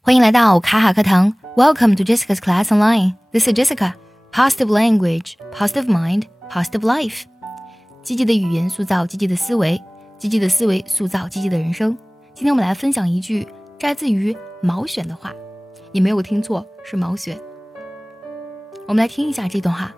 欢迎来到卡卡课堂，Welcome to Jessica's Class Online. This is Jessica. Positive language, positive mind, positive life. 积极的语言塑造积极的思维，积极的思维塑造积极的人生。今天我们来分享一句摘自于毛选的话，你没有听错，是毛选。我们来听一下这段话。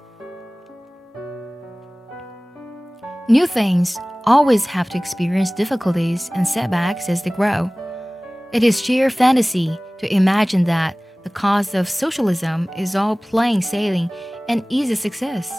New things always have to experience difficulties and setbacks as they grow. It is sheer fantasy to imagine that the cause of socialism is all plain sailing and easy success,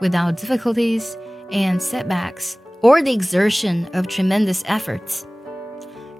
without difficulties and setbacks or the exertion of tremendous efforts.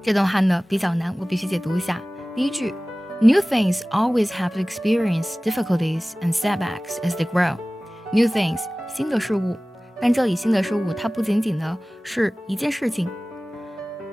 这段话呢比较难，我必须解读一下。第一句，New things always have to experience difficulties and setbacks as they grow. New things，新的事物。但这里新的事物，它不仅仅呢是一件事情，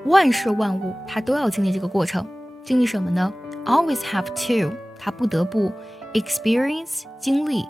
万事万物它都要经历这个过程。经历什么呢 ？Always have to，它不得不 experience 经历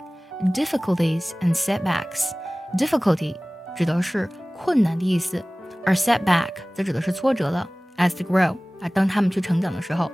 difficulties and setbacks。Difficulty 指的是困难的意思，而 setback 则指的是挫折了。As they grow 啊，当他们去成长的时候，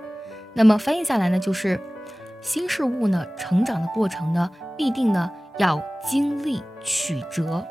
那么翻译下来呢，就是新事物呢成长的过程呢，必定呢要经历曲折。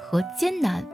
和艰难。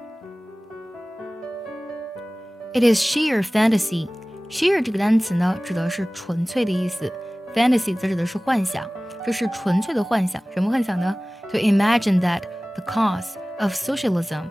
It is sheer fantasy. Sheer 这个单词呢，指的是纯粹的意思；fantasy 则指的是幻想。这是纯粹的幻想。什么幻想呢？To imagine that the cause of socialism.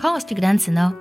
Cause 这个单词呢？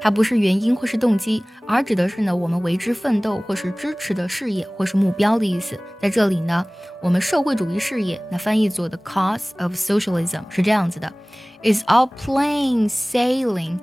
它不是原因或是动机，而指的是呢我们为之奋斗或是支持的事业或是目标的意思。在这里呢，我们社会主义事业，那翻译作 the cause of socialism 是这样子的：is all plain sailing。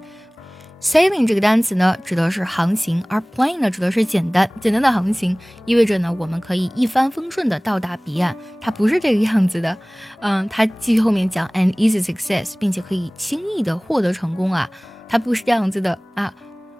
Sailing 这个单词呢，指的是航行，而 plain 呢，指的是简单简单的航行，意味着呢我们可以一帆风顺的到达彼岸。它不是这个样子的，嗯，它继续后面讲 an easy success，并且可以轻易的获得成功啊。它不是这样子的啊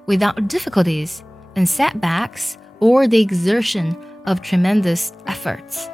，without difficulties and setbacks or the exertion of tremendous efforts。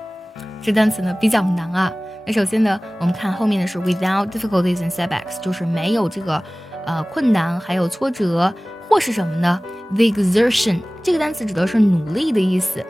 这单词呢比较难啊。那首先呢，我们看后面的是 without difficulties and setbacks，就是没有这个呃困难还有挫折，或是什么呢？the exertion 这个单词指的是努力的意思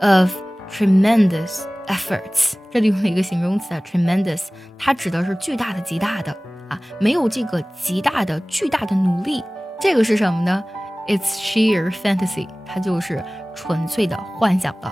，of tremendous efforts，这里用了一个形容词啊，tremendous，它指的是巨大的、极大的。啊，没有这个极大的、巨大的努力，这个是什么呢？It's sheer fantasy，它就是纯粹的幻想了。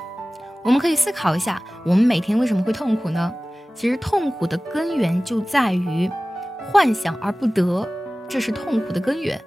我们可以思考一下，我们每天为什么会痛苦呢？其实痛苦的根源就在于幻想而不得，这是痛苦的根源。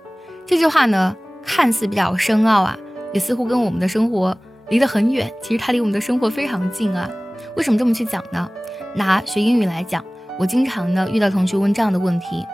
这句话呢，看似比较深奥啊，也似乎跟我们的生活离得很远。其实它离我们的生活非常近啊。为什么这么去讲呢？拿学英语来讲。我经常呢遇到同学问这样的问题，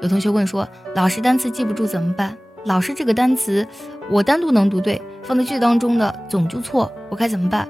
有同学问说：“老师单词记不住怎么办？老师这个单词我单独能读对，放在句子当中的总就错，我该怎么办？”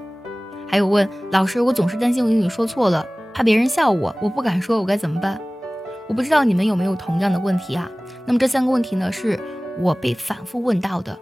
还有问老师，我总是担心我英语说错了，怕别人笑我，我不敢说，我该怎么办？我不知道你们有没有同样的问题啊？那么这三个问题呢，是我被反复问到的。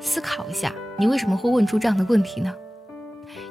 思考一下，你为什么会问出这样的问题呢？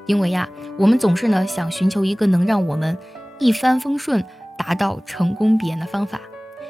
因为呀，我们总是呢想寻求一个能让我们。一帆风顺，达到成功彼岸的方法，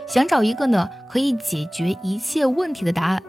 想找一个呢可以解决一切问题的答案。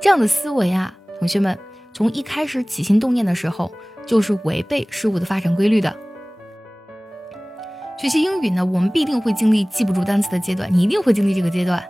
这样的思维啊，同学们从一开始起心动念的时候，就是违背事物的发展规律的。学习英语呢，我们必定会经历记不住单词的阶段，你一定会经历这个阶段，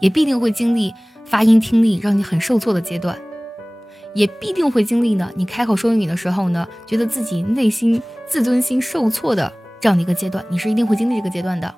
也必定会经历发音听力让你很受挫的阶段，也必定会经历呢你开口说英语的时候呢，觉得自己内心自尊心受挫的。这样的一个阶段，你是一定会经历这个阶段的，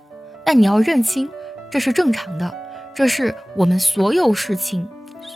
但你要认清，这是正常的，这是我们所有事情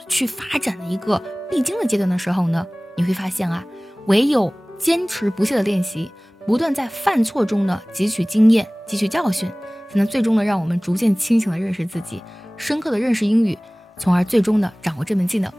去发展的一个必经的阶段的时候呢，你会发现啊，唯有坚持不懈的练习，不断在犯错中呢汲取经验、汲取教训，才能最终呢让我们逐渐清醒的认识自己，深刻的认识英语，从而最终的掌握这门技能。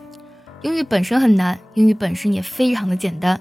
英语本身很难，英语本身也非常的简单，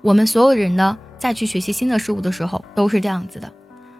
我们所有人呢。再去学习新的事物的时候，都是这样子的。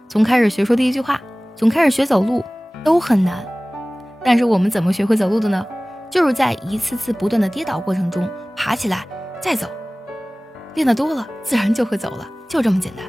从开始学说第一句话，从开始学走路，都很难。但是我们怎么学会走路的呢？就是在一次次不断的跌倒过程中爬起来再走，练得多了，自然就会走了，就这么简单。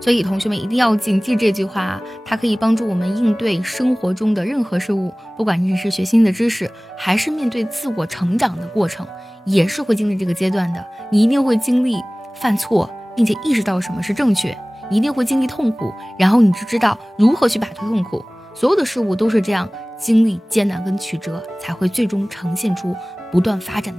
所以，同学们一定要谨记这句话，它可以帮助我们应对生活中的任何事物，不管你是学新的知识，还是面对自我成长的过程，也是会经历这个阶段的。你一定会经历犯错，并且意识到什么是正确，一定会经历痛苦，然后你就知道如何去摆脱痛苦。所有的事物都是这样，经历艰难跟曲折，才会最终呈现出不断发展的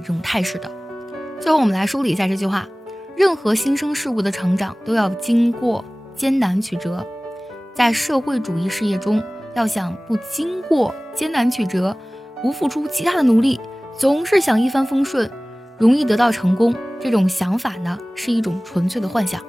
这种态势的。最后，我们来梳理一下这句话。任何新生事物的成长都要经过艰难曲折，在社会主义事业中，要想不经过艰难曲折，不付出极大的努力，总是想一帆风顺，容易得到成功，这种想法呢，是一种纯粹的幻想。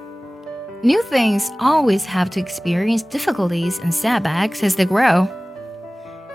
New things always have to experience difficulties and setbacks as they grow.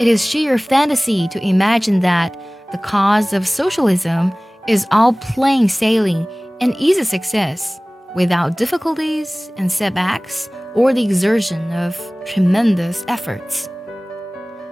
It is sheer fantasy to imagine that the cause of socialism is all plain sailing and easy success without difficulties and setbacks or the exertion of tremendous efforts。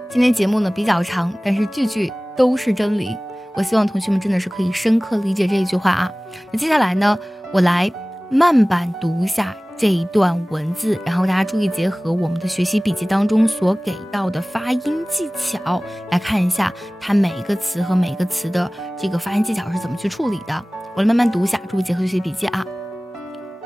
今天节目呢比较长，但是句句都是真理。我希望同学们真的是可以深刻理解这一句话啊。那接下来呢，我来慢板读一下这一段文字，然后大家注意结合我们的学习笔记当中所给到的发音技巧来看一下它每一个词和每一个词的这个发音技巧是怎么去处理的。我来慢慢读一下，注意结合学习笔记啊。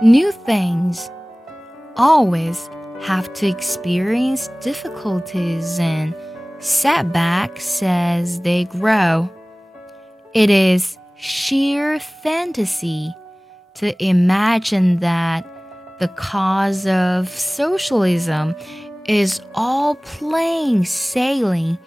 New things always have to experience difficulties and setbacks as they grow. It is sheer fantasy to imagine that the cause of socialism is all plain sailing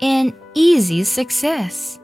and easy success.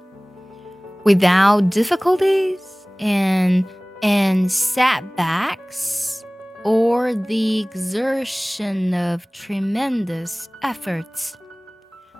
Without difficulties and and setbacks or the exertion of tremendous efforts。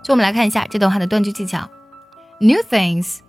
就我们来看一下这段话的断句技巧。New things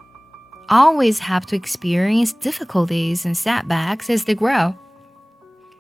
always have to experience difficulties and setbacks as they grow.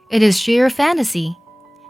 It is sheer fantasy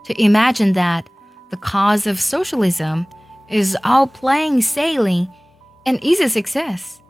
to imagine that the cause of socialism is all plain sailing and easy success.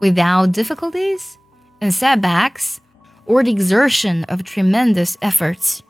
Without difficulties and setbacks or the exertion of tremendous efforts.